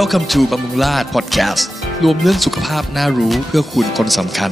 Welcome to บำรุงราช Podcast รวมเรื่องสุขภาพน่ารู้เพื่อคุณคนสำคัญ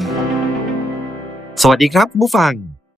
สวัสดีครับผู้ฟัง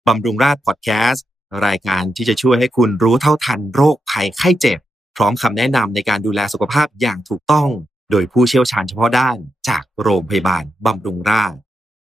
บำรุงราชพอดแคสต์รายการที่จะช่วยให้คุณรู้เท่าทันโรคภัยไข้เจ็บ พร้อมคำแนะนำในการดูแลสุขภาพอย่างถูกต้อง โดยผู้เชี่ยวชาญเฉพาะด้านจากโรงพยาบาลบำรุงราษฎร์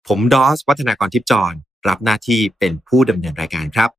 ผมดอส วัฒนากรทิพย์จร รับหน้าที่เป็นผู้ดำเนินรายการครับ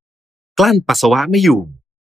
กลั้นปัสสาวะไม่อยู่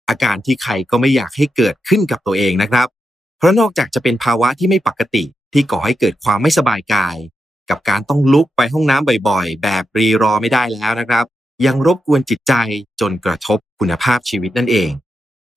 อาการที่ใครก็ไม่อยากให้เกิดขึ้นกับตัวเองนะครับ เพราะนอกจากจะเป็นภาวะที่ไม่ปกติที่ก่อให้เกิดความไม่สบายกาย กับการต้องลุกไปห้องน้ำบ่อยๆ แบบรีรอไม่ได้แล้วนะครับ ยังรบกวนจิตใจจนกระทบคุณภาพชีวิตนั่นเอง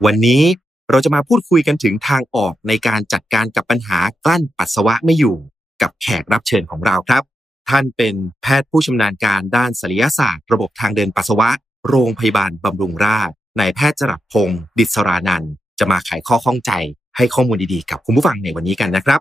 วันนี้เราจะมาพูดคุยกันถึงทางออกในการจัดการกับปัญหากลั้นปัสสาวะไม่อยู่ กับแขกรับเชิญของเราครับ ท่านเป็นแพทย์ผู้ชำนาญการด้านศัลยศาสตร์ ระบบทางเดินปัสสาวะ โรงพยาบาลบำรุงราษฎร์นายแพทย์จรัสพงศ์ดิศรานันจะมาไขข้อข้องใจ ให้ข้อมูลดีๆ กับคุณผู้ฟังในวันนี้กันนะครับ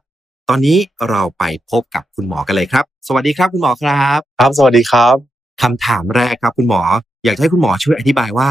ตอนนี้เราไปพบกับคุณหมอกันเลยครับ สวัสดีครับคุณหมอครับ ครับ สวัสดีครับคำถามแรกครับคุณหมอ อยากให้คุณหมอช่วยอธิบายว่า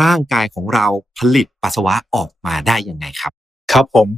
ร่างกายของเราผลิตปัสสาวะออกมาได้ยังไงครับ ครับผม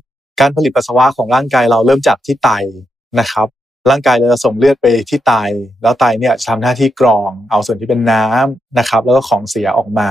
การผลิตปัสสาวะของร่างกายเราเริ่มจากที่ไตนะครับ ร่างกายเราจะส่งเลือดไปที่ไต แล้วไตเนี่ยทำหน้าที่กรอง เอาส่วนที่เป็นน้ำนะครับ แล้วก็ของเสียออกมา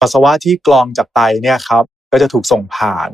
ปัสสาวะที่กรองจากไตเนี่ยครับ ก็จะถูกส่งผ่าน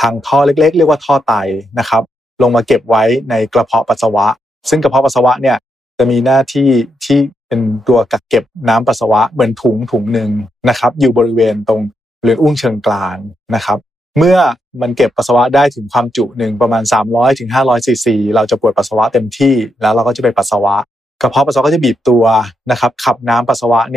ทางท่อเล็กๆ เรียกว่าท่อไตนะครับ ลงมาเก็บไว้ในกระเพาะปัสสาวะ ซึ่งกระเพาะปัสสาวะเนี่ยจะมีหน้าที่ที่เป็นตัวกักเก็บน้ำปัสสาวะเหมือนถุงถุงหนึ่งนะครับ อยู่บริเวณตรงบริเวณอุ้งเชิงกรานนะครับ เมื่อมันเก็บปัสสาวะได้ถึงความจุหนึ่งประมาณ 300ถึง500ซีซีเราจะปวดปัสสาวะเต็มที่แล้วเราก็จะไปปัสสาวะกระเพาะปัสสาวะก็จะบีบตัวนะครับขับน้ำปัสสาวะเ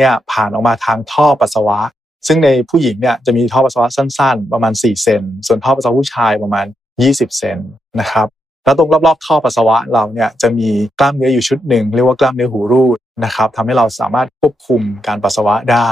นี่ยผ่านออกมาทางท่อปัสสาวะ ซึ่งในผู้หญิงเนี่ยจะมีท่อปัสสาวะสั้น ๆ ประมาณ 4 เซน ส่วนท่อปัสสาวะผู้ชายประมาณ 20 เซนนะครับแล้วตรงรอบๆท่อปัสสาวะเราเนี่ยจะมีกล้ามเนื้ออยู่ชุดหนึ่งเรียกว่ากล้ามเนื้อหูรูดนะครับทำให้เราสามารถควบคุมการปัสสาวะได้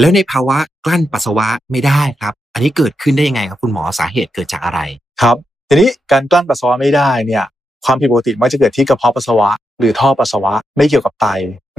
แล้วในภาวะกลั้นปัสสาวะไม่ได้ครับ อันนี้เกิดขึ้นได้ยังไงครับคุณหมอสาเหตุเกิดจากอะไรครับทีนี้การกลั้นปัสสาวะไม่ได้เนี่ยความผิดปกติมักจะเกิดที่กระเพาะปัสสาวะ หรือท่อปัสสาวะไม่เกี่ยวกับไต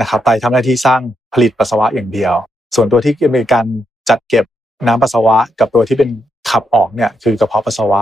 นะครับไตทำหน้าที่สร้างผลิตปัสสาวะอย่างเดียว ส่วนตัวที่เป็นการจัดเก็บน้ำปัสสาวะ กับตัวที่เป็นขับออกเนี่ยคือกระเพาะปัสสาวะ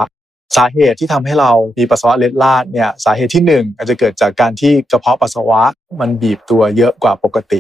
สาเหตุที่ทำให้เรามีปัสสาวะเล็ดลาดเนี่ยสาเหตุที่หนึ่งอาจจะเกิดจากการที่กระเพาะปัสสาวะมันบีบตัวเยอะกว่าปกติ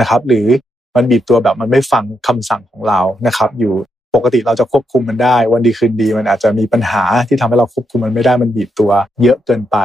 นะครับ หรือมันบีบตัวแบบมันไม่ฟังคำสั่งของเรานะครับ อยู่ปกติเราจะควบคุมมันได้ วันดีคืนดีมันอาจจะมีปัญหาที่ทำให้เราควบคุมมันไม่ได้มันบีบตัวเยอะเกินไป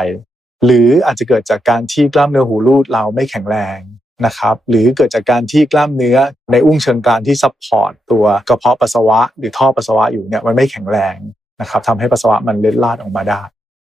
หรืออาจจะเกิดจากการที่กล้ามเนื้อหูรูดเราไม่แข็งแรง นะครับหรือเกิดจากการที่กล้ามเนื้อในอุ้งเชิงกรานที่ support ตัวกระเพาะปัสสาวะ หรือท่อปัสสาวะอยู่เนี่ยมันไม่แข็งแรงนะครับทำให้ปัสสาวะมันเล็ดลาดออกมาได้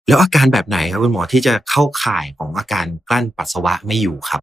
แล้วอาการแบบไหนครับคุณหมอที่จะเข้าข่ายของอาการกลั้นปัสสาวะไม่อยู่ครับ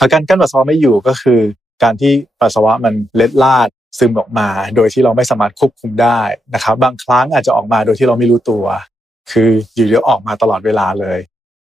อาการกั้นปัสสาวะไม่อยู่ก็คือ การที่ปัสสาวะมันเล็ดลาดซึมออกมา โดยที่เราไม่สามารถควบคุมได้นะครับ บางครั้งอาจจะออกมาโดยที่เราไม่รู้ตัว คืออยู่เดียวออกมาตลอดเวลาเลย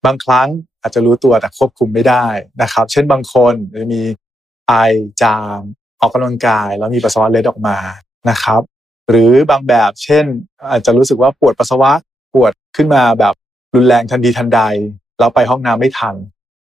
บางครั้ง อาจจะรู้ตัวแต่ควบคุมไม่ได้นะครับ เช่นบางคนจะมีไอจามออกกำลังกาย แล้วมีปัสสาวะเล็ดออกมานะครับ หรือบางแบบเช่น อาจจะรู้สึกว่าปวดปัสสาวะปวดขึ้นมาแบบรุนแรงทันทีทันใด เราไปห้องน้ำไม่ทัน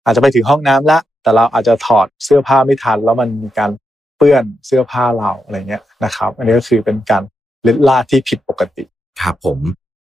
อาจจะไปถึงห้องน้ำละ แต่เราอาจจะถอดเสื้อผ้าไม่ทัน แล้วมันมีการเปื้อนเสื้อผ้าเราอะไรเงี้ยนะครับ อันนี้ก็คือเป็นการเล็ดลาดที่ผิดปกติครับผม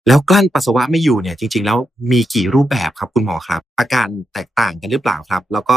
แล้วกลั้นปัสสาวะไม่อยู่เนี่ยจริง ๆ แล้วมีกี่รูปแบบครับคุณหมอครับ อาการแตกต่างกันหรือเปล่าครับ แล้วก็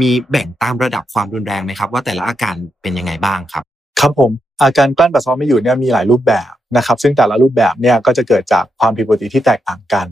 มีแบ่งตามระดับความรุนแรงไหมครับ ว่าแต่ละอาการเป็นยังไงบ้างครับ ครับผมอาการกลั้นปัสสาวะไม่อยู่เนี่ยมีหลายรูปแบบนะครับ ซึ่งแต่ละรูปแบบเนี่ยก็จะเกิดจากความผิดปกติที่แตกต่างกัน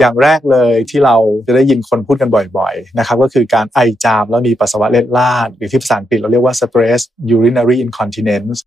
อย่างแรกเลยที่เราจะได้ยินคนพูดกันบ่อยๆนะครับก็คือการไอจามแล้วมีปัสสาวะเล็ดลาดหรือที่ภาษาอังกฤษเราเรียกว่า stress urinary incontinence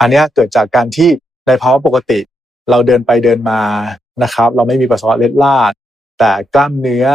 อันนี้เกิดจากการที่ในภาวะปกติ เราเดินไปเดินมานะครับ เราไม่มีปัสสาวะเล็ดลาด แต่กล้ามเนื้อ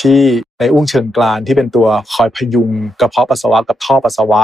ที่ในอุ้งเชิงกรานที่เป็นตัวคอยพยุงกระเพาะปัสสาวะกับท่อปัสสาวะ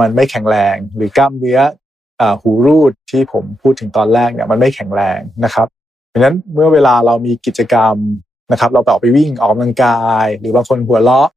มันไม่แข็งแรง หรือกล้ามเนื้อหูรูดที่ผมพูดถึงตอนแรกเนี่ยมันไม่แข็งแรงนะครับดังนั้นเมื่อเวลาเรามีกิจกรรมนะครับ เราไปออกไปวิ่งออกกำลังกาย หรือบางคนหัวเราะ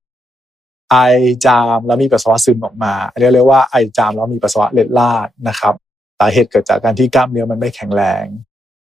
ไอจามแล้วมีปัสสาวะซึมออกมาอันนี้เรียกว่าไอจามแล้วมีปัสสาวะเล็ดลาดนะครับ สาเหตุเกิดจากการที่กล้ามเนื้อมันไม่แข็งแรง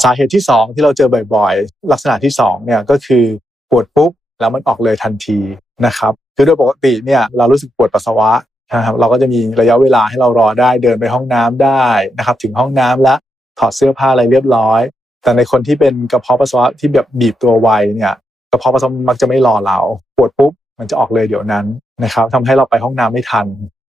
สาเหตุที่ 2 ที่เราเจอบ่อยๆ ลักษณะที่2เนี่ยก็คือปวดปุ๊บแล้วมันออกเลยทันทีนะครับคือโดยปกติเนี่ยเรารู้สึกปวดปัสสาวะนะครับเราก็จะมีระยะเวลาให้เรารอได้เดินไปห้องน้ำได้นะครับถึงห้องน้ำแล้วถอดเสื้อผ้าอะไรเรียบร้อย แต่ในคนที่เป็นกระเพาะปัสสาวะที่แบบบีบตัวไวเนี่ยกระเพาะปัสสาวะมักจะไม่รอเราปวดปุ๊บมันจะออกเลยเดี๋ยวนั้นนะครับทำให้เราไปห้องน้ำไม่ทัน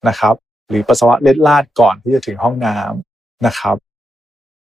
นะครับหรือปัสสาวะเล็ดลาดก่อนที่จะถึงห้องน้ำ นะครับ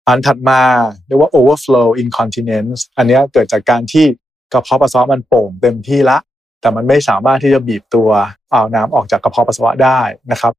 อันถัดมาเรียกว่า overflow incontinence อันนี้เกิดจากการที่กระเพาะปัสสาวะมันโป่งเต็มที่ละ แต่มันไม่สามารถที่จะบีบตัวเอาน้ำออกจากกระเพาะปัสสาวะได้นะครับ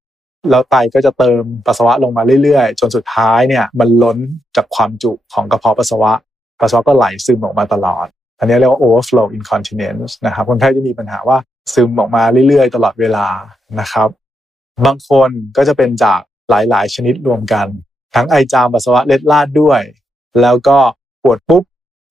แล้วไตก็จะเติมปัสสาวะลงมาเรื่อยๆ จนสุดท้ายเนี่ยมันล้นจากความจุของกระเพาะปัสสาวะ ปัสสาวะก็ไหลซึมออกมาตลอด อันนี้เรียกว่า overflow incontinence นะครับคนไข้จะมีปัญหาว่าซึมออกมาเรื่อยๆ ตลอดเวลานะครับ บางคนก็จะเป็นจากหลายๆ ชนิดรวมกัน ทั้งไอจามปัสสาวะเล็ดลาดด้วย แล้วก็ปวดปุ๊บ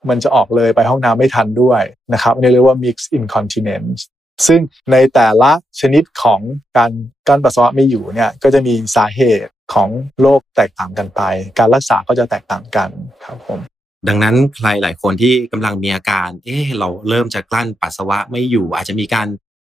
มันจะออกเลยไปห้องน้ำไม่ทันด้วยนะครับอันนี้เรียกว่า mixed incontinence ซึ่งในแต่ละชนิดของการกั้นปัสสาวะไม่อยู่เนี่ยก็จะมีสาเหตุของโรคแตกต่างกันไป การรักษาก็จะแตกต่างกันครับผมดังนั้นใครหลายคนที่กำลังมีอาการ เอ๊ะเราเริ่มจะกลั้นปัสสาวะไม่อยู่ อาจจะมีการ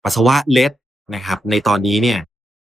ปัสสาวะเล็ดนะครับ ในตอนนี้เนี่ย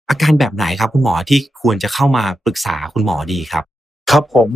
อาการแบบไหนครับคุณหมอที่ควรจะเข้ามาปรึกษาคุณหมอดีครับ ครับผม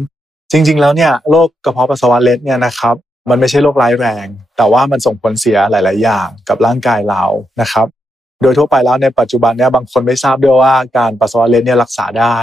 จริง ๆ แล้วเนี่ยโรคกระเพาะปัสสาวะเล็ดเนี่ยนะครับมันไม่ใช่โรคร้ายแรง แต่ว่ามันส่งผลเสียหลาย ๆ อย่างกับร่างกายเรานะครับ โดยทั่วไปแล้วในปัจจุบันเนี่ยบางคนไม่ทราบด้วยว่าการปัสสาวะเล็ดเนี่ยรักษาได้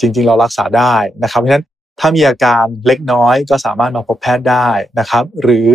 จริง ๆ เรารักษาได้นะครับเพราะฉะนั้นถ้ามีอาการเล็กน้อยก็สามารถมาพบแพทย์ได้นะครับ หรือ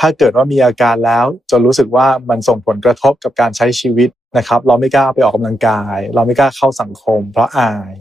ถ้าเกิดว่ามีอาการแล้วจนรู้สึกว่ามันส่งผลกระทบกับการใช้ชีวิตนะครับ เราไม่กล้าไปออกกำลังกาย เราไม่กล้าเข้าสังคม เพราะอาย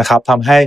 นะครับทำให้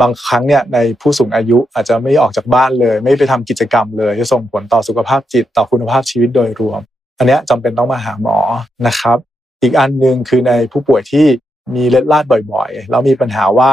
บางครั้งเนี่ยในผู้สูงอายุอาจจะไม่ออกจากบ้านเลย ไม่ไปทำกิจกรรมเลยจะส่งผลต่อสุขภาพจิตต่อคุณภาพชีวิตโดยรวม อันนี้จำเป็นต้องมาหาหมอนะครับ อีกอันหนึ่งคือในผู้ป่วยที่มีเล็ดลาดบ่อยๆ แล้วมีปัญหาว่า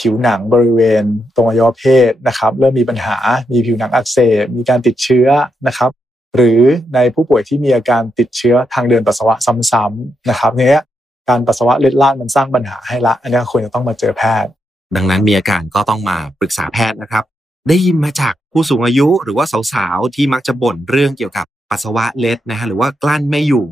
ผิวหนังบริเวณ ตรงอวัยวะเพศนะครับ เริ่มมีปัญหามีผิวหนังอักเสบมีการติดเชื้อนะครับ หรือในผู้ป่วยที่มีอาการติดเชื้อทางเดินปัสสาวะซ้ำๆนะครับเนี้ยการปัสสาวะเล็ดลาดมันสร้างปัญหาให้ละอันนี้ควรจะต้องมาเจอแพทย์ ดังนั้นมีอาการก็ต้องมาปรึกษาแพทย์นะครับ ได้ยินมาจากผู้สูงอายุหรือว่าสาวๆที่มักจะบ่นเรื่องเกี่ยวกับปัสสาวะเล็ดนะฮะหรือว่ากลั้นไม่อยู่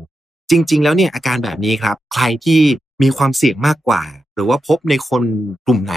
จริง ๆ แล้วเนี่ยอาการแบบนี้ครับ ใครที่มีความเสี่ยงมากกว่า หรือว่าพบในคนกลุ่มไหน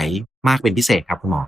มากเป็นพิเศษครับคุณหมอ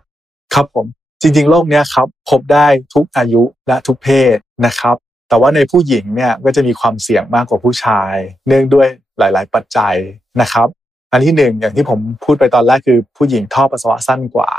ครับผมจริงๆโรคเนี้ยครับพบได้ทุกอายุและทุกเพศนะครับ แต่ว่าในผู้หญิงเนี่ยก็จะมีความเสี่ยงมากกว่าผู้ชาย เนื่องด้วยหลาย ๆ ปัจจัยนะครับ อันที่หนึ่งอย่างที่ผมพูดไปตอนแรกคือผู้หญิงท่อปัสสาวะสั้นกว่า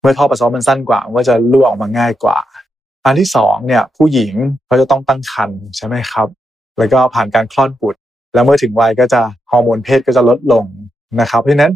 เมื่อท่อปัสสาวะมันสั้นกว่ามันก็จะรั่วออกมาง่ายกว่า อันที่สองเนี่ยผู้หญิงเขาจะต้องตั้งครรภ์ใช่ไหมครับ แล้วก็ผ่านการคลอดบุตร แล้วเมื่อถึงวัยก็จะฮอร์โมนเพศก็จะลดลงนะครับ เพราะฉะนั้น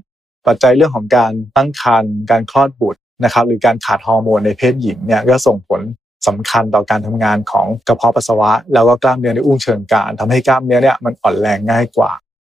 ปัจจัยเรื่องของการตั้งครรภ์การคลอดบุตรนะครับหรือการขาดฮอร์โมนในเพศหญิงเนี่ยก็ส่งผล สำคัญต่อการทำงานของกระเพาะปัสสาวะ แล้วก็กล้ามเนื้อในอุ้งเชิงกรานทำให้กล้ามเนื้อเนี่ยมันอ่อนแรงง่ายกว่า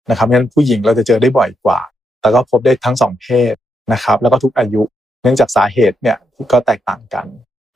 นะครับเพราะฉะนั้นผู้หญิงเราจะเจอได้บ่อยกว่า แต่ก็พบได้ทั้งสองเพศนะครับแล้วก็ทุกอายุ เนื่องจากสาเหตุเนี่ยก็แตกต่างกัน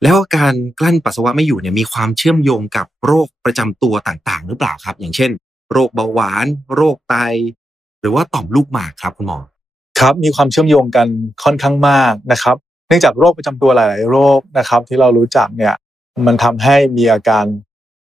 แล้วอาการกลั้นปัสสาวะไม่อยู่เนี่ยมีความเชื่อมโยงกับโรคประจำตัวต่างๆ หรือเปล่าครับ อย่างเช่น โรคเบาหวาน โรคไต หรือว่าต่อมลูกหมากครับคุณหมอครับมีความเชื่อมโยงกันค่อนข้างมากนะครับ เนื่องจากโรคประจำตัวหลาย ๆ โรคนะครับที่เรารู้จักเนี่ย มันทำให้มีอาการ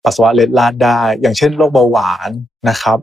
ปัสสาวะเล็ดลาดได้ อย่างเช่นโรคเบาหวานนะครับ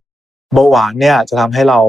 เบาหวานเนี่ยจะทำให้เรา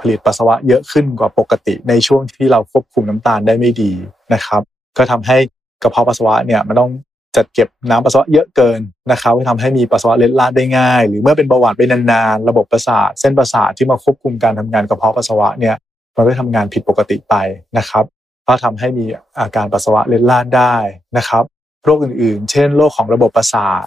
ผลิตปัสสาวะเยอะขึ้นกว่าปกติในช่วงที่เราควบคุมน้ำตาลได้ไม่ดีนะครับ ก็ทำให้กระเพาะปัสสาวะเนี่ยมันต้องจัดเก็บน้ำปัสสาวะเยอะเกินนะครับก็ทำให้มีปัสสาวะเล็ดลาดได้ง่าย หรือเมื่อเป็นเบาหวานไปนานๆระบบประสาทเส้นประสาทที่มาควบคุมการทำงานกระเพาะปัสสาวะเนี่ยมันก็ทำงานผิดปกติไปนะครับก็ทำให้มีอาการปัสสาวะเล็ดลาดได้นะครับ โรคอื่นๆ เช่นโรคของระบบประสาท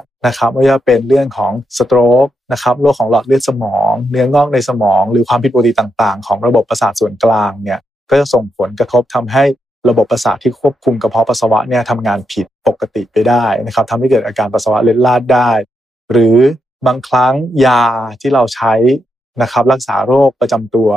นะครับไม่ว่าเป็นเรื่องของสโตรกนะครับโรคของหลอดเลือดสมอง เนื้องอกในสมอง หรือความผิดปกติต่างๆ ของระบบประสาทส่วนกลางเนี่ยก็จะส่งผลกระทบทำให้ระบบประสาทที่ควบคุมกระเพาะปัสสาวะเนี่ยทำงานผิดปกติไปได้นะครับทำให้เกิดอาการปัสสาวะเล็ดลาดได้ หรือบางครั้งยาที่เราใช้นะครับรักษาโรคประจำตัว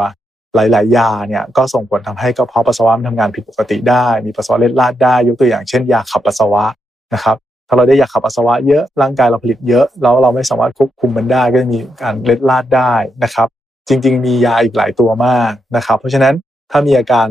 หลาย ๆ ยาเนี่ยก็ส่งผลทำให้กระเพาะปัสสาวะทำงานผิดปกติได้ มีปัสสาวะเล็ดลาดได้ ยกตัวอย่างเช่นยาขับปัสสาวะ นะครับถ้าเราได้ยาขับปัสสาวะเยอะร่างกายเราผลิตเยอะแล้วเราไม่สามารถควบคุมมันได้ ก็จะมีการเล็ดลาดได้นะครับ จริง ๆ มียาอีกหลายตัวมากนะครับ เพราะฉะนั้นถ้ามีอาการ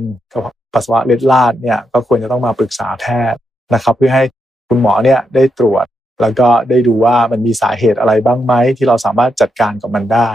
ปัสสาวะเล็ดลาดเนี่ยก็ควรจะต้องมาปรึกษาแพทย์นะครับ เพื่อให้คุณหมอเนี่ยได้ตรวจ แล้วก็ได้ดูว่ามันมีสาเหตุอะไรบ้างไหมที่เราสามารถจัดการกับมันได้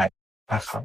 นะครับ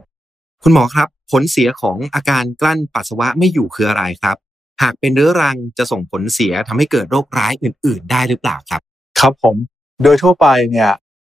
คุณหมอครับ ผลเสียของอาการกลั้นปัสสาวะไม่อยู่คืออะไรครับ หากเป็นเรื้อรังจะส่งผลเสียทำให้เกิดโรคร้ายอื่น ๆ ได้หรือเปล่าครับ ครับผมโดยทั่วไปเนี่ย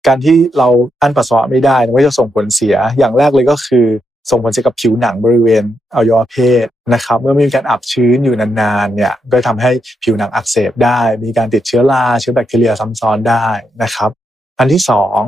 การที่เราอั้นปัสสาวะไม่ได้มันก็จะส่งผลเสียอย่างแรกเลยก็คือ ส่งผลเสียกับผิวหนังบริเวณอวัยวะเพศนะครับเมื่อมีการอับชื้นอยู่นานๆเนี่ยก็ทำให้ผิวหนังอักเสบได้ มีการติดเชื้อราเชื้อแบคทีเรียซ้ำซ้อนได้นะครับ อันที่สอง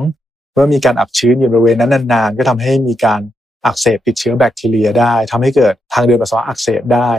เมื่อมีการอับชื้นอยู่บริเวณนั้นนานๆ ก็ทำให้มีการ อักเสบติดเชื้อแบคทีเรียได้ทำให้เกิดทางเดินปัสสาวะอักเสบได้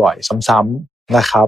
บ่อยๆ ซ้ำๆนะครับ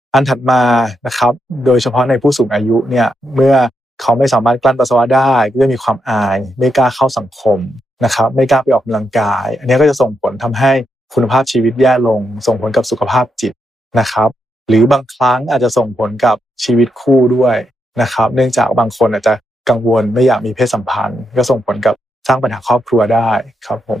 อันถัดมานะครับ โดยเฉพาะในผู้สูงอายุเนี่ยเมื่อเขาไม่สามารถกลั้นปัสสาวะได้ก็จะมีความอาย ไม่กล้าเข้าสังคมนะครับไม่กล้าไปออกกำลังกาย อันนี้ก็จะส่งผลทำให้คุณภาพชีวิตแย่ลง ส่งผลกับสุขภาพจิตนะครับ หรือบางครั้งอาจจะส่งผลกับชีวิตคู่ด้วยนะครับ เนื่องจากบางคนอาจจะกังวลไม่อยากมีเพศสัมพันธ์ ก็ส่งผลกับ สร้างปัญหาครอบครัวได้ครับผม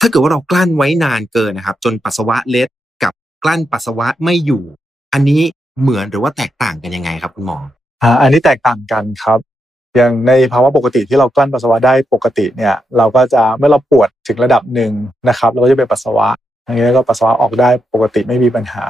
ถ้าเกิดว่าเรากลั้นไว้นานเกินนะครับ จนปัสสาวะเล็ดกับกลั้นปัสสาวะไม่อยู่ อันนี้เหมือนหรือว่าแตกต่างกันยังไงครับคุณหมออ่าอันนี้แตกต่างกันครับอย่างในภาวะปกติที่เรากลั้นปัสสาวะได้ปกติเนี่ยเราก็จะเมื่อเราปวดถึงระดับหนึ่งนะครับเราก็จะไปปัสสาวะอย่างนี้ก็ปัสสาวะออกได้ปกติไม่มีปัญหา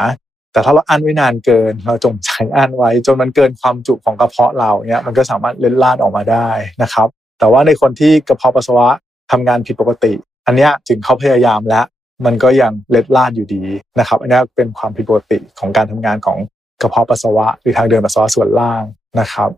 แต่ถ้าเราอั้นไว้นานเกิน เราจงใจอั้นไว้ จนมันเกินความจุของกระเพาะเราเนี่ยมันก็สามารถเล็ดลาดออกมาได้นะครับ แต่ว่าในคนที่กระเพาะปัสสาวะทำงานผิดปกติ อันเนี้ยถึงเขาพยายามแล้ว มันก็ยังเล็ดลาดอยู่ดีนะครับ อันนี้เป็นความผิดปกติของการทำงานของกระเพาะปัสสาวะหรือทางเดินปัสสาวะส่วนล่างนะครับ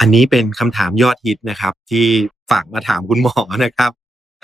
อันนี้เป็นคำถามยอดฮิตนะครับ ที่ฝากมาถามคุณหมอนะครับ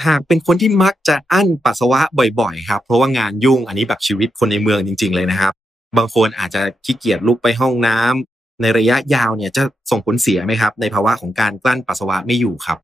หากเป็นคนที่มักจะอั้นปัสสาวะบ่อยๆครับ เพราะว่างานยุ่งอันนี้แบบชีวิตคนในเมืองจริง ๆ เลยนะครับ บางคนอาจจะขี้เกียจลุกไปห้องน้ำ ในระยะยาวเนี่ยจะส่งผลเสียไหมครับ ในภาวะของการกลั้นปัสสาวะไม่อยู่ครับ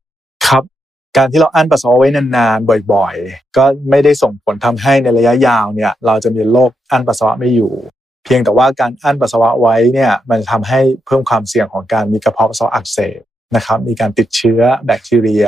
ครับ การที่เราอั้นปัสสาวะไว้นานๆบ่อยๆ ก็ไม่ได้ส่งผลทำให้ในระยะยาวเนี่ยเราจะมีโรคอั้นปัสสาวะไม่อยู่ เพียงแต่ว่าการอั้นปัสสาวะไว้เนี่ยมันทำให้เพิ่มความเสี่ยงของการมีกระเพาะปัสสาวะอักเสบนะครับมีการติดเชื้อแบคทีเรีย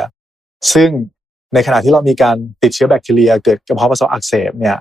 ซึ่งในขณะที่เรามีการติดเชื้อแบคทีเรีย เกิดกระเพาะปัสสาวะอักเสบเนี่ย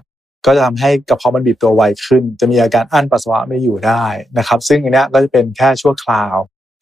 ก็จะทำให้กระเพาะมันบีบตัวไวขึ้น จะมีอาการอั้นปัสสาวะไม่อยู่ได้นะครับ ซึ่งอันนี้ก็จะเป็นแค่ชั่วคราว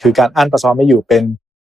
คือการอั้นปัสสาวะไม่อยู่เป็น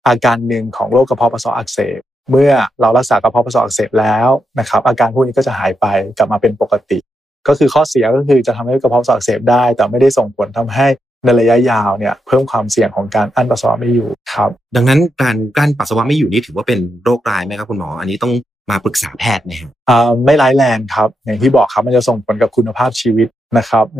อาการหนึ่งของโรคกระเพาะปัสสาวะอักเสบเมื่อเรารักษากระเพาะปัสสาวะอักเสบแล้วนะครับ อาการพวกนี้ก็จะหายไปกลับมาเป็นปกติ ก็คือข้อเสียก็คือจะทำให้กระเพาะปัสสาวะอักเสบได้ แต่ไม่ได้ส่งผลทำให้ในระยะยาวเนี่ยเพิ่มความเสี่ยงของการอั้นปัสสาวะไม่อยู่ครับ ดังนั้นการกั้นปัสสาวะไม่อยู่นี่ถือว่าเป็นโรคร้ายไหมครับคุณหมอ อันนี้ต้อง มาปรึกษาแพทย์ไหมครับอ่าไม่ร้ายแรงครับ อย่างที่บอกครับมันจะส่งผลกับคุณภาพชีวิตนะครับใน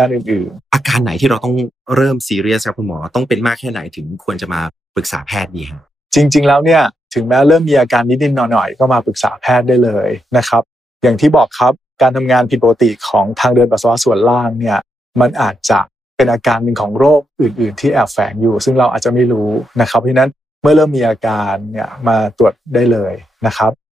ด้านอื่นอาการไหนที่เราต้องเริ่มซีเรียสครับคุณหมอต้องเป็นมากแค่ไหนถึงควรจะมาปรึกษาแพทย์ดีครับๆจริง ๆ แล้วเนี่ยถึงแม้เริ่มมีอาการนิดๆหน่อยๆก็มาปรึกษาแพทย์ได้เลยนะครับ อย่างที่บอกครับการทำงานผิดปกติของทางเดินปัสสาวะส่วนล่างเนี่ยมันอาจจะเป็นอาการหนึ่งของโรคอื่น ๆ ที่แอบแฝงอยู่ ซึ่งเราอาจจะไม่รู้นะครับเพราะฉะนั้นเมื่อเริ่มมีอาการเนี่ยมาตรวจได้เลยนะครับ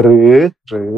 หรือหรือ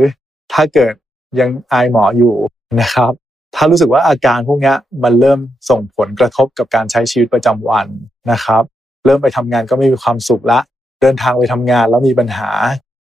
ถ้าเกิดยังอายหมออยู่นะครับ ถ้ารู้สึกว่าอาการพวกนี้มันเริ่มส่งผลกระทบกับการใช้ชีวิตประจำวันนะครับ เริ่มไปทำงานก็ไม่มีความสุขละ เดินทางไปทำงานแล้วมีปัญหา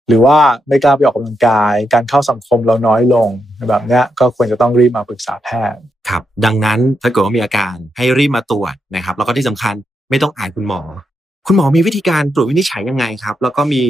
หรือว่าไม่กล้าไปออกกำลังกาย การเข้าสังคมเราน้อยลงแบบนี้ก็ควรจะต้องรีบมาปรึกษาแพทย์ครับดังนั้นถ้าเกิดว่ามีอาการให้รีบมาตรวจนะครับแล้วก็ที่สำคัญไม่ต้องอ่านคุณหมอ คุณหมอมีวิธีการตรวจวินิจฉัยยังไงครับ แล้วก็มี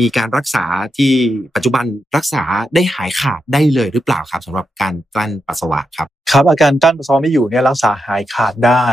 มีการรักษาที่ปัจจุบันรักษาได้หายขาดได้เลยหรือเปล่าครับสำหรับการกลั้นปัสสาวะครับครับ อาการกลั้นปัสสาวะไม่อยู่เนี่ยรักษาหายขาดได้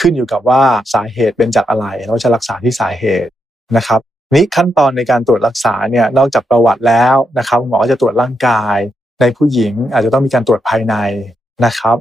ขึ้นอยู่กับว่าสาเหตุเป็นจากอะไรเราจะรักษาที่สาเหตุนะครับนี้ขั้นตอนในการตรวจรักษาเนี่ยนอกจากประวัติแล้วนะครับหมอจะตรวจร่างกาย ในผู้หญิงอาจจะต้องมีการตรวจภายในนะครับ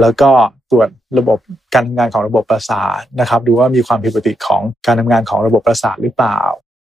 แล้วก็ตรวจระบบการทำงานของระบบประสาทนะครับ ดูว่ามีความผิดปกติของการทำงานของระบบประสาทหรือเปล่า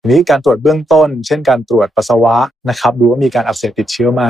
ทีนี้การตรวจเบื้องต้น เช่นการตรวจปัสสาวะนะครับ ดูว่ามีการอักเสบติดเชื้อไหม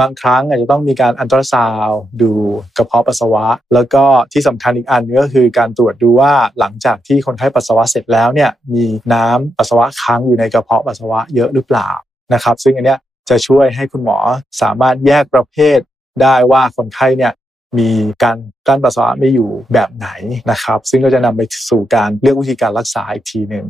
บางครั้งอาจจะต้องมีการอันตราซาวดูกระเพาะปัสสาวะ แล้วก็ที่สำคัญอีกอันนึงก็คือการตรวจดูว่าหลังจากที่คนไข้ปัสสาวะเสร็จแล้วเนี่ยมีน้ำปัสสาวะค้างอยู่ในกระเพาะปัสสาวะเยอะหรือเปล่านะครับ ซึ่งอันเนี้ยจะช่วยให้คุณหมอสามารถแยกประเภทได้ว่าคนไข้เนี่ย มีการกลั้นปัสสาวะไม่อยู่แบบไหนนะครับ ซึ่งก็จะนำไปสู่การเลือกวิธีการรักษาอีกทีหนึ่ง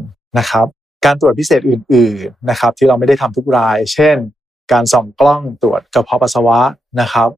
นะครับการตรวจพิเศษอื่นๆนะครับที่เราไม่ได้ทำทุกราย เช่น การส่องกล้องตรวจกระเพาะปัสสาวะนะครับ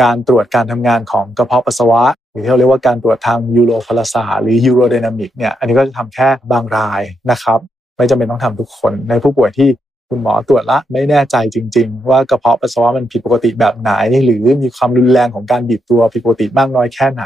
การตรวจการทำงานของกระเพาะปัสสาวะ หรือที่เราเรียกว่าการตรวจทางยูโรพลาสาหรือยูโรไดนามิกเนี่ยอันนี้ก็จะทำแค่บางรายนะครับ ไม่จำเป็นต้องทำทุกคนในผู้ป่วยที่ คุณหมอตรวจละไม่แน่ใจจริง ๆ ว่ากระเพาะปัสสาวะมันผิดปกติแบบไหน หรือมีความรุนแรงของการบีบตัวผิดปกติมากน้อยแค่ไหน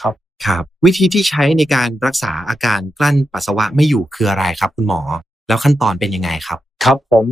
ครับครับวิธีที่ใช้ในการรักษาอาการกลั้นปัสสาวะไม่อยู่คืออะไรครับ คุณหมอ แล้วขั้นตอนเป็นยังไงครับ ครับผม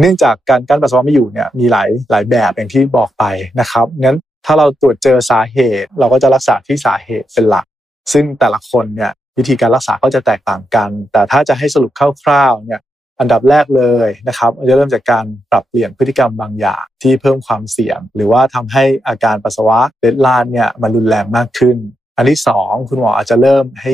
เนื่องจากการกั้นปัสสาวะไม่อยู่เนี่ยมีหลายหลายแบบอย่างที่บอกไปนะครับงั้นถ้าเราตรวจเจอสาเหตุ เราก็จะรักษาที่สาเหตุเป็นหลัก ซึ่งแต่ละคนเนี่ยวิธีการรักษาก็จะแตกต่างกัน แต่ถ้าจะให้สรุปคร่าวๆเนี่ย อันดับแรกเลยนะครับจะเริ่มจากการปรับเปลี่ยนพฤติกรรมบางอย่าง ที่เพิ่มความเสี่ยง หรือว่าทำให้อาการปัสสาวะเล็ดลาดเนี่ยมันรุนแรงมากขึ้น อันที่สองคุณหมออาจจะเริ่มให้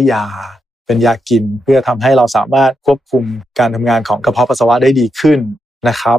ยาเป็นยากิน เพื่อทำให้เราสามารถควบคุมการทำงานของกระเพาะปัสสาวะได้ดีขึ้นนะครับ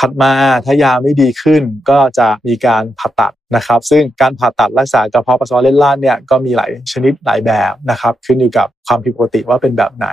ถัดมาถ้ายาไม่ดีขึ้นก็จะมีการผ่าตัดนะครับ ซึ่งการผ่าตัดรักษากระเพาะปัสสาวะเล็ดลาดเนี่ยก็มีหลายชนิดหลายแบบนะครับ ขึ้นอยู่กับความผิดปกติว่าเป็นแบบไหน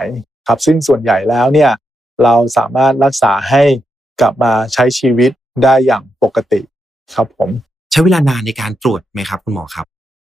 ครับซึ่งส่วนใหญ่แล้วเนี่ย เราสามารถรักษาให้กลับมาใช้ชีวิตได้อย่างปกติครับผมใช้เวลานานในการตรวจไหมครับคุณหมอครับ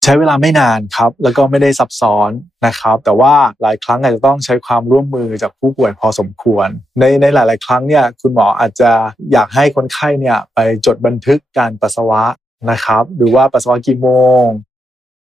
ใช้เวลาไม่นานครับ แล้วก็ไม่ได้ซับซ้อนนะครับ แต่ว่าหลายครั้งอาจจะต้องใช้ความร่วมมือจากผู้ป่วยพอสมควร ในในหลาย ๆ ครั้งเนี่ยคุณหมออาจจะอยากให้คนไข้เนี่ยไปจดบันทึกการปัสสาวะนะครับหรือว่าปัสสาวะกี่โมง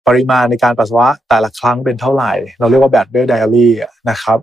ปริมาณในการปัสสาวะแต่ละครั้งเป็นเท่าไหร่ เราเรียกว่าแบดเดอร์ไดอารี่นะครับ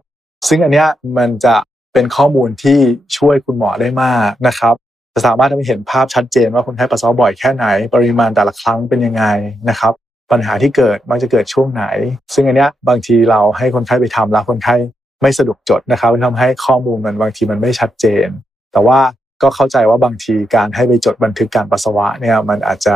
ซึ่งอันเนี้ยมันจะ เป็นข้อมูลที่ช่วยคุณหมอได้มากนะครับจะสามารถทำให้เห็นภาพชัดเจนว่าคนไข้ปัสสาวะบ่อยแค่ไหน ปริมาณแต่ละครั้งเป็นยังไงนะครับ ปัญหาที่เกิดมักจะเกิดช่วงไหน ซึ่งอันเนี้ยบางทีเราให้คนไข้ไปทำแล้วคนไข้ไม่สะดวกจดนะครับทำให้ข้อมูลมันบางทีมันไม่ชัดเจน แต่ว่าก็เข้าใจว่าบางทีการให้ไปจดบันทึกการปัสสาวะเนี่ยมันอาจจะ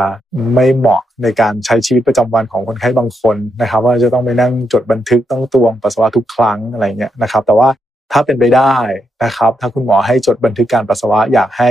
ไม่เหมาะในการใช้ชีวิตประจำวันของคนไข้บางคนนะครับ ว่าจะต้องไปนั่งจดบันทึกต้องตวงปัสสาวะทุกครั้งอะไรเงี้ยนะครับ แต่ว่า ถ้าเป็นไปได้นะครับ ถ้าคุณหมอให้จดบันทึกการปัสสาวะอยากให้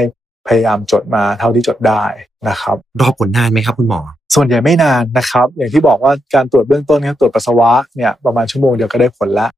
พยายามจดมาเท่าที่จดได้นะครับ รอผลนานไหมครับคุณหมอ ส่วนใหญ่ไม่นานนะครับ อย่างที่บอกว่าการตรวจเบื้องต้นเนี่ยตรวจปัสสาวะเนี่ยประมาณชั่วโมงเดียวก็ได้ผลแล้ว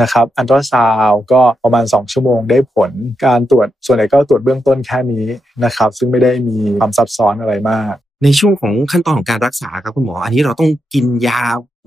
นะครับ อันตราซาวก็ประมาณ 2 ชั่วโมงได้ผล การตรวจส่วนใหญ่ก็ตรวจเบื้องต้นแค่นี้นะครับ ซึ่งไม่ได้มีความซับซ้อนอะไรมาก ในช่วงของขั้นตอนของการรักษาครับคุณหมอ อันนี้เราต้องกินยา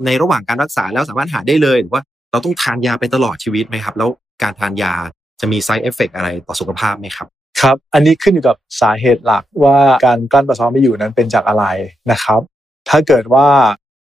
ในระหว่างการรักษาแล้วสามารถหาได้เลยหรือว่าเราต้องทานยาไปตลอดชีวิตไหมครับ แล้ว การทานยาจะมี side effect อะไรต่อสุขภาพไหมครับครับ อันนี้ขึ้นอยู่กับสาเหตุหลักว่าการกลั้นปัสสาวะไม่อยู่นั้นเป็นจากอะไรนะครับ ถ้าเกิดว่า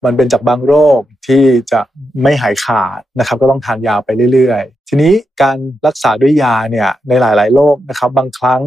มันเป็นจากบางโรคที่จะไม่หายขาดนะครับ ก็ต้องทานยาไปเรื่อยๆ ทีนี้การรักษาด้วยยาเนี่ยในหลาย ๆ โรคนะครับ บางครั้ง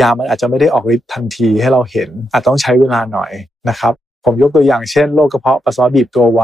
ยามันอาจจะไม่ได้ออกฤทธิ์ทันทีให้เราเห็น อาจต้องใช้เวลาหน่อยนะครับ ผมยกตัวอย่างเช่นโรคกระเพาะปัสสาวะบีบตัวไว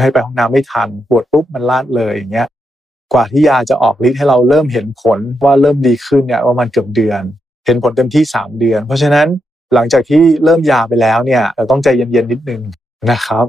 ให้ไปห้องน้ำไม่ทันปวดปุ๊บมันลาดเลยอย่างเงี้ย กว่าที่ยาจะออกฤทธิ์ให้เราเริ่มเห็นผลว่าเริ่มดีขึ้นเนี่ยประมาณเกือบเดือน เห็นผลเต็มที่ 3 เดือน เพราะฉะนั้นหลังจากที่เริ่มยาไปแล้วเนี่ยเราต้องใจเย็นๆนิดนึงนะครับ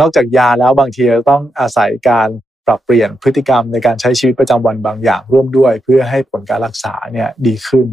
นอกจากยาแล้วบางทีเราต้องอาศัยการปรับเปลี่ยนพฤติกรรมในการใช้ชีวิตประจำวันบางอย่างร่วมด้วย เพื่อให้ผลการรักษาเนี่ยดีขึ้น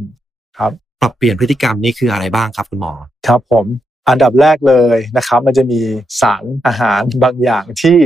ครับปรับเปลี่ยนพฤติกรรมนี่คืออะไรบ้างครับคุณหมอครับผมอันดับแรกเลยนะครับ มันจะมีสารอาหารบางอย่างที่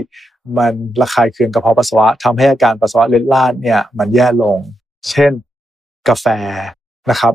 มันระคายเคืองกระเพาะปัสสาวะทำให้อาการปัสสาวะเล็ดลาดเนี่ยมันแย่ลง เช่น กาแฟนะครับ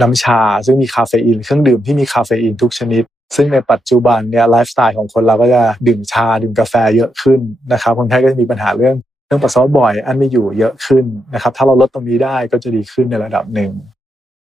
น้ำชาซึ่งมีคาเฟอีนเครื่องดื่มที่มีคาเฟอีนทุกชนิด ซึ่งในปัจจุบันเนี่ยไลฟ์สไตล์ของคนเราก็จะดื่มชาดื่มกาแฟเยอะขึ้นนะครับคนไข้ก็จะมีปัญหาเรื่องเรื่องปัสสาวะบ่อย กลั้นไม่อยู่เยอะขึ้นนะครับ ถ้าเราลดตรงนี้ได้ก็จะดีขึ้นในระดับหนึ่ง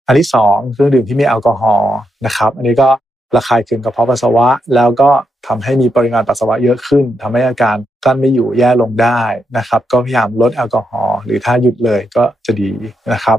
อันที่สองเครื่องดื่มที่มีแอลกอฮอล์นะครับ อันนี้ก็ ระคายเคืองกระเพาะปัสสาวะ แล้วก็ทำให้มีปริมาณปัสสาวะเยอะขึ้นทำให้อาการกลั้นไม่อยู่แย่ลงได้นะครับ ก็พยายามลดแอลกอฮอล์หรือถ้าหยุดเลยก็จะดีนะครับ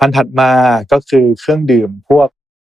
อันถัดมาก็คือเครื่องดื่มพวก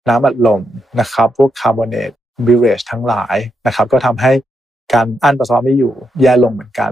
น้ำอัดลมนะครับ พวกคาร์บอเนตบิเรชทั้งหลายนะครับ ก็ทำให้การอั้นปัสสาวะไม่อยู่แย่ลงเหมือนกัน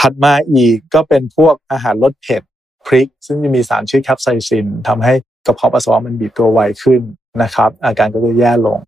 ถัดมาอีกก็เป็นพวกอาหารรสเผ็ดพริก ซึ่งจะมีสารชื่อแคปไซซินทำให้กระเพาะปัสสาวะมันบีบตัวไวขึ้นนะครับ อาการก็จะแย่ลง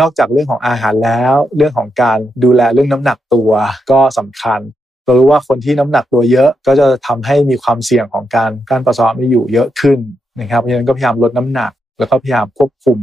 นอกจากเรื่องของอาหารแล้ว เรื่องของการดูแลเรื่องน้ำหนักตัวก็สำคัญเรารู้ว่าคนที่น้ำหนักตัวเยอะก็จะทำให้มีความเสี่ยงของการการปัสสาวะไม่อยู่เยอะขึ้นนะครับเพราะฉะนั้นก็พยายามลดน้ำหนัก แล้วก็พยายามควบคุม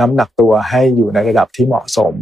น้ำหนักตัวให้อยู่ในระดับที่เหมาะสม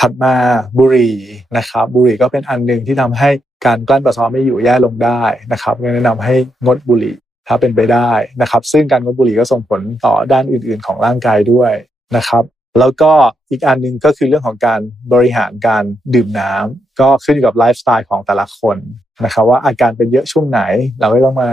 ถัดมาบุหรี่นะครับ บุหรี่ก็เป็นอันหนึ่งที่ทำให้การกลั้นปัสสาวะไม่อยู่แย่ลงได้นะครับแนะนำให้งดบุหรี่ถ้าเป็นไปได้นะครับ ซึ่งการงดบุหรี่ก็ส่งผลต่อด้านอื่น ๆ ของร่างกายด้วยนะครับ แล้วก็อีกอันหนึ่งก็คือเรื่องของการบริหารการดื่มน้ำก็ขึ้นอยู่กับไลฟ์สไตล์ของแต่ละคนนะครับว่าอาการเป็นเยอะช่วงไหน เราก็ต้องมา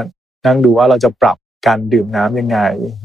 นั่งดูว่าเราจะปรับการดื่มน้ำยังไง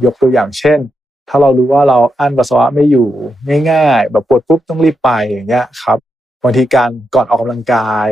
ยกตัวอย่างเช่น ถ้าเรารู้ว่าเราอั้นปัสสาวะไม่อยู่ง่ายๆ แบบปวดปุ๊บต้องรีบไปอย่างเงี้ยครับบางทีการก่อนออกกำลังกาย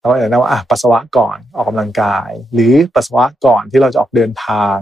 เราอาจจะนะว่าอะปัสสาวะก่อนออกกำลังกาย หรือปัสสาวะก่อนที่เราจะออกเดินทาง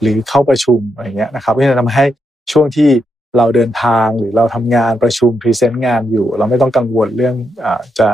หรือเข้าประชุมอะไรเงี้ยนะครับเพื่จะทำให้ช่วงที่ เราเดินทางหรือเราทำงานประชุมพรีเซนต์งานอยู่ เราไม่ต้องกังวลเรื่องอจะ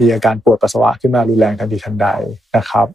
มีอาการปวดปัสสาวะขึ้นมารุนแรงทันทีทันใดนะครับ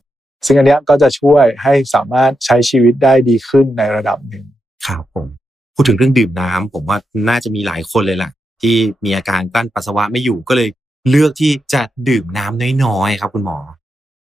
ซึ่งอันนี้ก็จะช่วยให้สามารถใช้ชีวิตได้ดีขึ้นในระดับหนึ่งครับผมพูดถึงเรื่องดื่มน้ำผมว่าน่าจะมีหลายคนเลยแหละที่มีอาการกั้นปัสสาวะไม่อยู่ก็เลยเลือกที่จะดื่มน้ำน้อยๆครับ คุณหมอ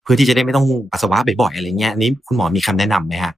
เพื่อที่จะได้ไม่ต้องปัสสาวะบ่อยๆอะไรเงี้ยนี้คุณหมอมีคำแนะนํำไหมฮะ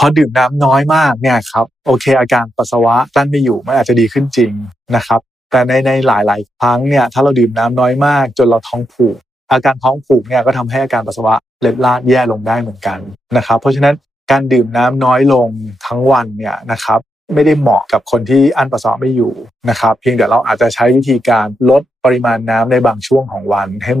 พอดื่มน้ำน้อยมากเนี่ยครับโอเค อาการปัสสาวะกลั้นไม่อยู่มันอาจจะดีขึ้นจริงนะครับแต่ในในหลาย ๆ ครั้งเนี่ยถ้าเราดื่มน้ำน้อยมาก จนเราท้องผูก อาการท้องผูกเนี่ยก็ทำให้อาการปัสสาวะเล็ดลาดแย่ลงได้เหมือนกันนะครับเพราะฉะนั้นการดื่มน้ำน้อยลงทั้งวันเนี่ยนะครับไม่ได้เหมาะกับคนที่อั้นปัสสาวะไม่อยู่นะครับ เพียงแต่เราอาจจะใช้วิธีการลดปริมาณน้ำในบางช่วงของวัน ให้เ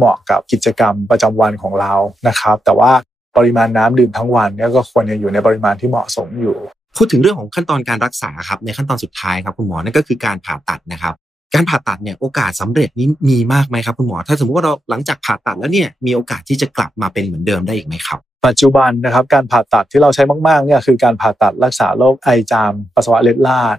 หมาะกับกิจกรรมประจำวันของเรานะครับ แต่ว่า ปริมาณน้ำดื่มทั้งวันเนี่ยก็ควรจะอยู่ในปริมาณที่เหมาะสมอยู่ พูดถึงเรื่องของขั้นตอนการรักษาครับในขั้นตอนสุดท้ายครับคุณหมอนั่นก็คือการผ่าตัดนะครับ การผ่าตัดเนี่ยโอกาสสาเร็จนี้มีมากไหมครับคุณหมอ ถ้าสมมติว่าเราหลังจากผ่าตัดแล้วเนี่ยมีโอกาสที่จะกลับมาเป็นเหมือนเดิมได้อีกไหมครับปัจจุบันนะครับการผ่าตัดที่เราใช้มากๆเนี่ยคือการผ่าตัดรักษาโรคไอจามปัสสาวะเล็ดลาด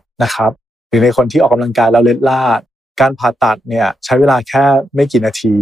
นะครับหรือในคนที่ออกกำลังกายแล้วเล็ดลาด การผ่าตัดเนี่ยใช้เวลาแค่ไม่กี่นาที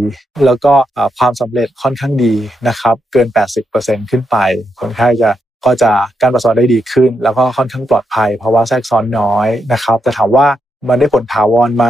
แล้วก็ความสำเร็จค่อนข้างดีนะครับ เกิน 80%ขึ้นไป คนไข้จะก็จะการปัสสาวะได้ดีขึ้น แล้วก็ค่อนข้างปลอดภัย เพราะว่าแทรกซ้อนน้อยนะครับ แต่ถามว่ามันได้ผลถาวรไหม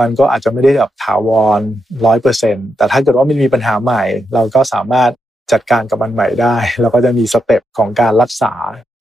มันก็อาจจะไม่ได้แบบถาวรร้อยเปอร์เซ็นต์แต่ถ้าเกิดว่ามันมีปัญหาใหม่ เราก็สามารถจัดการกับมันใหม่ได้เราก็จะมี step ของการรักษา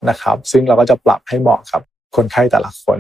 นะครับ ซึ่งเราก็จะปรับให้เหมาะกับคนไข้แต่ละคน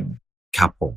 ครับผม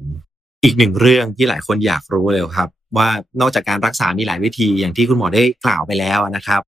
อีกหนึ่งเรื่องที่หลายคนอยากรู้เลยครับ ว่านอกจากการรักษามีหลายวิธีอย่างที่คุณหมอได้กล่าวไปแล้วนะครับ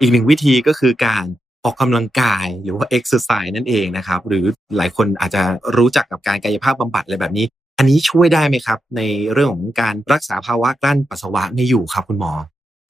อีกหนึ่งวิธีก็คือการออกกำลังกายหรือว่าเอ็กซ์ไซส์นั่นเองนะครับ หรือหลายคนอาจจะรู้จักกับการกายภาพบำบัดอะไรแบบนี้ อันนี้ช่วยได้ไหมครับ ในเรื่องของการรักษาภาวะกลั้นปัสสาวะไม่อยู่ครับคุณหมอ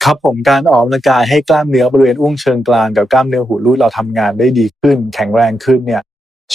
ครับผมการออกกำลังกายให้กล้ามเนื้อบริเวณอุ้งเชิงกรานกับกล้ามเนื้อหูรูดเราทำงานได้ดีขึ้น แข็งแรงขึ้นเนี่ย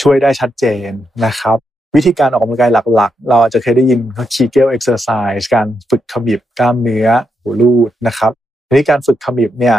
ช่วยได้ชัดเจนนะครับ วิธีการออกกำลังกายหลักๆ เราอาจจะเคยได้ยิน Kegel exercise การฝึกขมิบกล้ามเนื้อหูรูดนะครับทีนี้การฝึกขมิบเนี่ย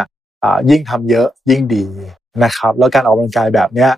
ยิ่งทำเยอะยิ่งดีนะครับ แล้วการออกกำลังกายแบบเนี้ย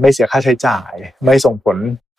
ไม่เสียค่าใช้จ่าย ไม่ส่งผล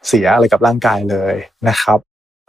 เสียอะไรกับร่างกายเลยนะครับ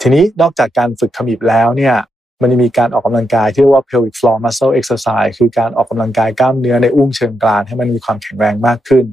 ทีนี้นอกจากการฝึกขมิบแล้วเนี่ยมันจะมีการออกกำลังกายที่เรียกว่า pelvic floor muscle exercise คือการออกกำลังกายกล้ามเนื้อในอุ้งเชิงกรานให้มันมีความแข็งแรงมากขึ้น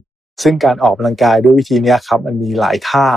ซึ่งการออกกำลังกายด้วยวิธีนี้ครับมันมีหลายท่า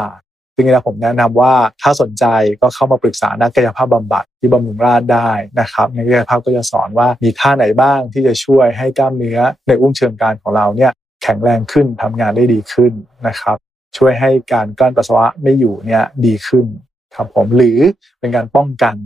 ซึ่งนะผมแนะนำว่าถ้าสนใจก็เข้ามาปรึกษานักกายภาพบำบัดที่บำรุงราษฎร์ได้นะครับนักกายภาพก็จะสอนว่ามีท่าไหนบ้างที่จะช่วยให้กล้ามเนื้อในอุ้งเชิงกรานของเราเนี่ยแข็งแรงขึ้นทำงานได้ดีขึ้นนะครับ ช่วยให้การกลั้นปัสสาวะไม่อยู่เนี่ยดีขึ้นครับผมหรือเป็นการป้องกัน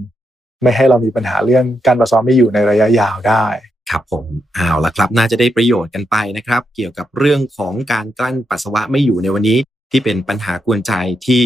ไม่ให้เรามีปัญหาเรื่องการปัสสาวะไม่อยู่ในระยะยาวได้ครับผมเอาละครับ น่าจะได้ประโยชน์กันไปนะครับ เกี่ยวกับเรื่องของการกลั้นปัสสาวะไม่อยู่ในวันนี้ ที่เป็นปัญหากวนใจที่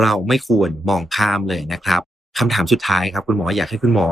เราไม่ควรมองข้ามเลยนะครับคำถามสุดท้ายครับคุณหมออยากให้คุณหมอ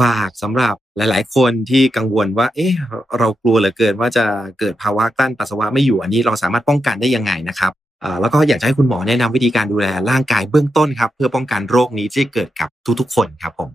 ฝากสำหรับหลาย ๆ คนที่กังวลว่า เอ๊ะเรากลัวเหลือเกินว่าจะเกิดภาวะกลั้นปัสสาวะไม่อยู่อันนี้เราสามารถป้องกันได้ยังไงนะครับแล้วก็อยากให้คุณหมอแนะนำวิธีการดูแลร่างกายเบื้องต้นครับ เพื่อป้องกันโรคนี้ที่เกิดกับทุกๆ คนครับผม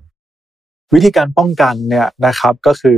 วิธีการป้องกันเนี่ยนะครับก็คือ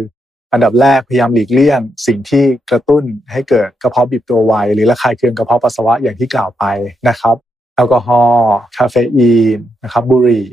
อันดับแรกพยายามหลีกเลี่ยง สิ่งที่กระตุ้นให้เกิดกระเพาะบิดตัวไว หรือระคายเคืองกระเพาะปัสสาวะอย่างที่กล่าวไปนะครับแอลกอฮอล์คาเฟอีนนะครับบุหรี่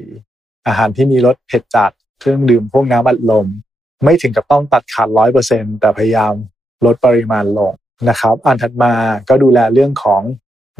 อาหารที่มีรสเผ็ดจัด เครื่องดื่มพวกน้ำอัดลม ไม่ถึงกับต้องตัดขาดร้อยเปอร์เซ็นแต่พยายามลดปริมาณลงนะครับ อันถัดมาก็ดูแลเรื่องของ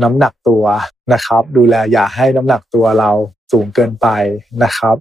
น้ำหนักตัวนะครับ ดูแลอย่าให้น้ำหนักตัวเราสูงเกินไปนะครับ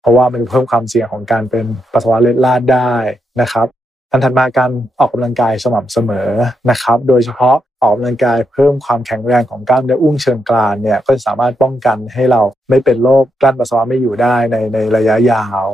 เพราะว่ามันเพิ่มความเสี่ยงของการเป็นปัสสาวะเล็ดลาดได้ นะครับอันถัดมาการออกกำลังกายสม่ำเสมอนะครับ โดยเฉพาะออกกำลังกายเพิ่มความแข็งแรงของกล้ามเนื้ออุ้งเชิงกรานเนี่ยก็สามารถป้องกันให้เราไม่เป็นโรคกลั้นปัสสาวะไม่อยู่ได้ในในระยะยาว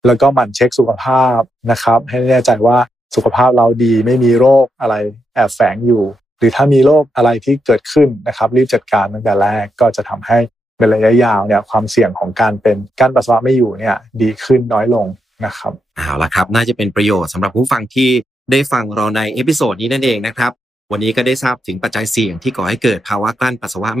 แล้วก็หมั่นเช็คสุขภาพนะครับ ให้แน่ใจว่าสุขภาพเราดีไม่มีโรคอะไรแอบแฝงอยู่ หรือถ้ามีโรคอะไรที่เกิดขึ้นนะครับ รีบจัดการตั้งแต่แรกก็จะทำให้ในระยะยาวเนี่ยความเสี่ยงของการเป็นการปัสสาวะไม่อยู่เนี่ยดีขึ้นน้อยลง นะครับเอาละครับ น่าจะเป็นประโยชน์สำหรับผู้ฟังที่ได้ฟังเราใน episode นี้นั่นเองนะครับ วันนี้ก็ได้ทราบถึงปัจจัยเสี่ยงที่ก่อให้เกิดภาวะกลั้นปัสสาวะไ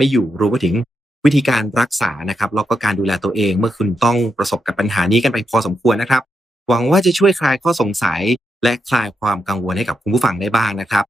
ม่อยู่รวมไปถึงวิธีการรักษานะครับแล้วก็การดูแลตัวเองเมื่อคุณต้องประสบกับปัญหานี้กันไปพอสมควรนะครับ หวังว่าจะช่วยคลายข้อสงสัย และคลายความกังวลให้กับคุณผู้ฟังได้บ้างนะครับ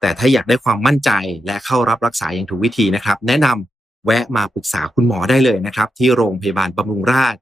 แต่ถ้าอยากได้ความมั่นใจและเข้ารับรักษาอย่างถูกวิธีนะครับ แนะนำแวะมาปรึกษาคุณหมอได้เลยนะครับ ที่โรงพยาบาลบำรุงราษฎร์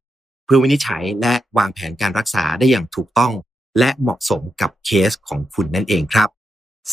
พื่อวินิจฉัยและวางแผนการรักษาได้อย่างถูกต้อง และเหมาะสมกับเคสของคุณนั่นเองครับ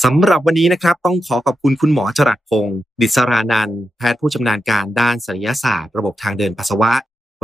สำหรับวันนี้นะครับต้องขอขอบคุณคุณหมอจรัสพงศ์ดิษรานันท์แพทย์ผู้ชำนาญการด้านศัลยศาสตร์ ระบบทางเดินปัสสาวะ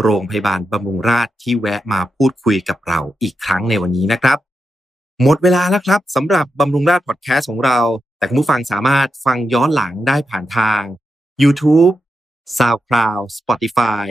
โรงพยาบาลบำรุงราษฎร์ที่แวะมาพูดคุยกับเราอีกครั้งในวันนี้นะครับหมดเวลาแล้วครับสำหรับบำรุงราษฎร์พอดแคสต์ของเรา แต่คุณผู้ฟังสามารถฟังย้อนหลังได้ผ่านทาง YouTube SoundCloud Spotify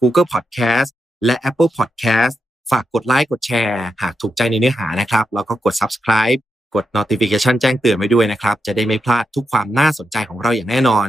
Google Podcast และ Apple Podcast ฝากกดไลค์กดแชร์ หากถูกใจในเนื้อหานะครับ แล้วก็กด Subscribe กด notification แจ้งเตือนไว้ด้วยนะครับ จะได้ไม่พลาดทุกความน่าสนใจของเราอย่างแน่นอน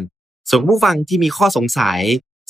ส่วนผู้ฟังที่มีข้อสงสัย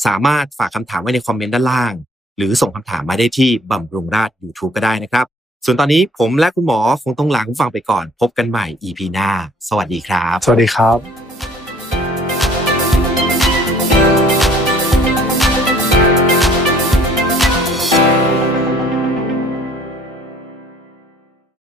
สามารถฝากคำถามไว้ในคอมเมนต์ด้านล่าง หรือส่งคำถามมาได้ที่บำรุงราช YouTube ก็ได้นะครับ ส่วนตอนนี้ผมและคุณหมอคงต้องลาคุณฟังไปก่อน พบกันใหม่ EP หน้า สวัสดีครับ สวัสดีครับ